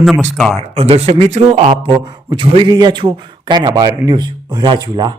નમસ્કાર. દર્શક મિત્રો, આપ જોઈ રહ્યા છો કાનાબાર ન્યૂઝ રાજુલા.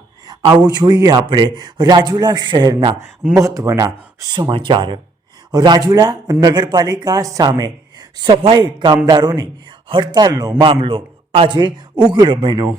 આવો જોઈએ આપણે રાજુલા શહેરના મહત્વના સમાચાર. રાજુલા નગરપાલિકા સામે સફાઈ કામદારોની હડતાલનો મામલો આજે ઉગ્ર બન્યો.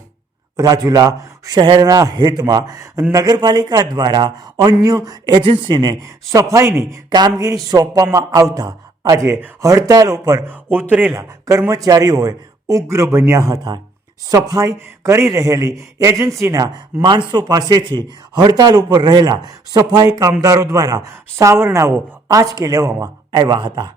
રાજુલા શહેરના હિતમાં નગરપાલિકા દ્વારા અન્ય એજન્સીને સફાઈની કામગીરી સોંપવામાં આવતા આજે હડતાલ ઉપર ઉતરેલા કર્મચારીઓએ ઉગ્ર બન્યા હતા. સફાઈ કરી રહેલી એજન્સીના માણસો પાસેથી હડતાલ ઉપર રહેલા સફાઈ કામદારો દ્વારા સાવરણાઓ આંચકી લેવામાં આવ્યા હતા.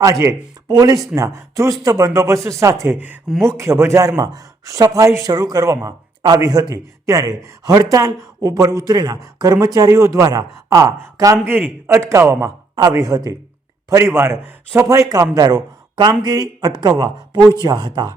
આજે પોલીસના ચુસ્ત બંદોબસ્ત સાથે મુખ્ય બજારમાં સફાઈ શરૂ કરવામાં આવી હતી. ત્યારે હડતાલ ઉપર ઉતરેલા કર્મચારીઓ દ્વારા આ કામગીરી અટકાવવામાં આવી હતી. ફરીવાર સફાઈ કામદારો કામગીરી અટકાવવા પહોંચ્યા હતા.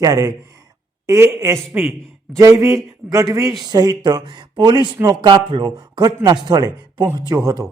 ત્યારે એએસપી જયવીર ગઢવીર સહિત પોલીસનો કાફલો ઘટના સ્થળે પહોંચ્યો હતો.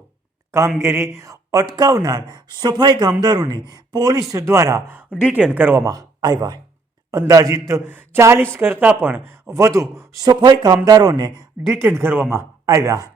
કામગીરી અટકાવનાર સફાઈ કામદારોને પોલીસ દ્વારા ડિટેન કરવામાં આવ્યા. અંદાજિત ચાલીસ કરતાં પણ વધુ સફાઈ કામદારોને ડિટેન કરવામાં આવ્યા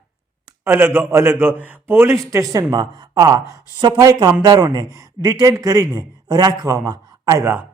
અલગ અલગ. પોલીસ સ્ટેશનમાં આ સફાઈ કામદારોને ડિટેન કરીને રાખવામાં આવ્યા.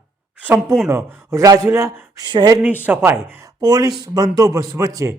સંપૂર્ણ રાજુલા શહેરની સફાઈ પોલીસ બંદોબસ્ત વચ્ચે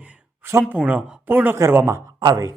સંપૂર્ણ, પૂર્ણ કરવામાં આવે.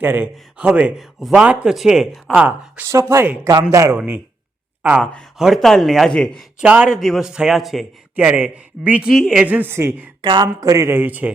ત્યારે હવે વાત છે આ સફાઈ કામદારોની. આ હડતાલને આજે ચાર દિવસ થયા છે, ત્યારે બીજી એજન્સી કામ કરી રહી છે.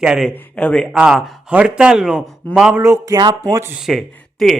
ત્યારે હવે આ હડતાલનો મામલો ક્યાં પહોંચશે તે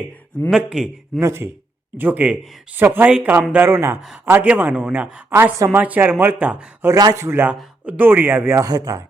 નક્કી નથી. જોકે સફાઈ કામદારોના આગેવાનોના આ સમાચાર મળતા રાજુલા દોડી આવ્યા હતા.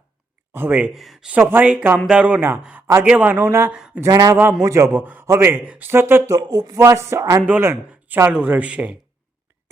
હવે સફાઈ કામદારોના આગેવાનોના જણાવવા મુજબ હવે સતત ઉપવાસ આંદોલન ચાલુ રહેશે.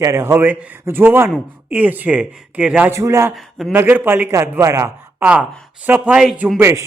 ત્યારે હવે જોવાનું એ છે કે રાજુલા નગરપાલિકા દ્વારા આ સફાઈ ઝુંબેશ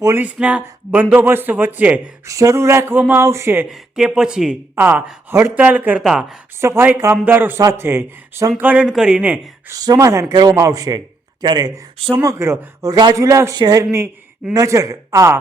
પોલીસના બંદોબસ્ત વચ્ચે શરૂ રાખવામાં આવશે કે પછી આ હડતાલ કરતા સફાઈ કામદારો સાથે સંકલન કરીને સમાધાન કરવામાં આવશે. ત્યારે સમગ્ર રાજુલા શહેરની નજર આ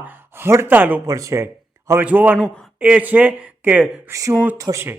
હડતાલ ઉપર છે. હવે જોવાનું એ છે કે શું થશે.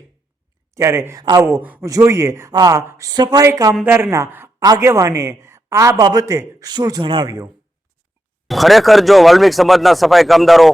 ત્યારે આવો જોઈએ આ સફાઈ કામદારના આગેવાને આ બાબતે શું જણાવ્યું? ખરેખર જો વાલ્મિક સમાજના સફાઈ કામદારો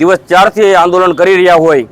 દિવસ ચારથી આંદોલન કરી રહ્યા હોય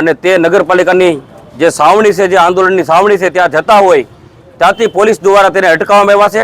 અને તે નગરપાલિકાની જે સાવણી છે, જે આંદોલનની સાવણી છે, ત્યાં જતા હોય, ત્યાંથી પોલીસ દ્વારા તેને અટકાવવામાં આવ્યા છે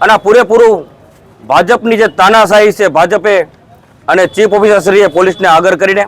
અને પૂરેપૂરું ભાજપની જે તાનાશાહી છે, ભાજપે અને ચીફ ઓફિસરશ્રીએ પોલીસને આગળ કરીને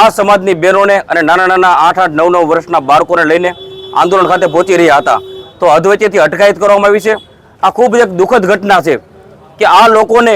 આ સમાજની બહેનોને અને નાના નાના આઠ આઠ નવ નવ વર્ષના બાળકોને લઈને આંદોલન ખાતે પહોંચી રહ્યા હતા. તો અધવચ્ચેથી અટકાયત કરવામાં આવી છે. આ ખૂબ એક દુઃખદ ઘટના છે કે આ લોકોને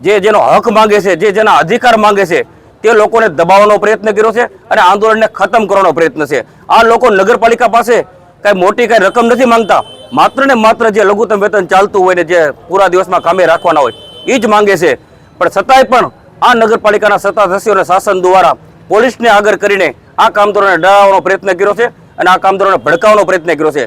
જે જેનો હક માંગે છે, જે જેના અધિકાર માંગે છે, તે લોકોને દબાવવાનો પ્રયત્ન કર્યો છે અને આંદોલનને ખતમ કરવાનો પ્રયત્ન છે. આ લોકો નગરપાલિકા પાસે કાંઈ મોટી કાંઈ રકમ નથી માંગતા. માત્ર ને માત્ર જે લઘુત્તમ વેતન ચાલતું હોય ને જે પૂરા દિવસમાં કામે રાખવાના હોય એ જ માંગે છે. પણ છતાંય પણ આ નગરપાલિકાના સત્તાધીશોને શાસન દ્વારા પોલીસને આગળ કરીને આ કામદારોને ડરાવવાનો પ્રયત્ન કર્યો છે અને આ કામદારોને ભડકાવવાનો પ્રયત્ન કર્યો છે.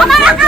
Apa,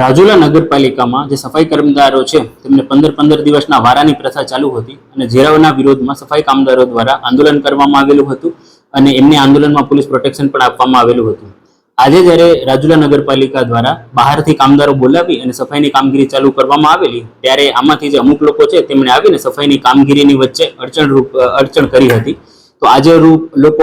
રાજુલા નગરપાલિકામાં જે સફાઈ કર્મદારો છે, તેમને પંદર પંદર દિવસના વારાની પ્રથા ચાલુ હતી અને ઝેરાવના વિરોધમાં સફાઈ કામદારો દ્વારા આંદોલન કરવામાં આવેલું હતું અને એમને આંદોલનમાં પોલીસ પ્રોટેક્શન પણ આપવામાં આવેલું હતું. આજે જ્યારે રાજુલા નગરપાલિકા દ્વારા બહારથી કામદારો બોલાવી અને સફાઈની કામગીરી ચાલુ કરવામાં આવેલી, ત્યારે આમાંથી જે અમુક લોકો છે, તેમણે આવીને સફાઈની કામગીરીની વચ્ચે અડચણરૂપ અડચણ કરી હતી. તો આજે રૂપ લોકો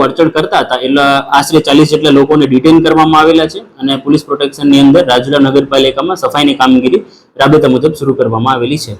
અડચણ કરતા હતા એટલે આશરે ચાલીસ જેટલા લોકોને ડિટેન કરવામાં આવેલા છે અને પોલીસ પ્રોટેક્શનની અંદર રાજુલા નગરપાલિકામાં સફાઈની કામગીરી રાબેતા મુજબ શરૂ કરવામાં આવેલી છે.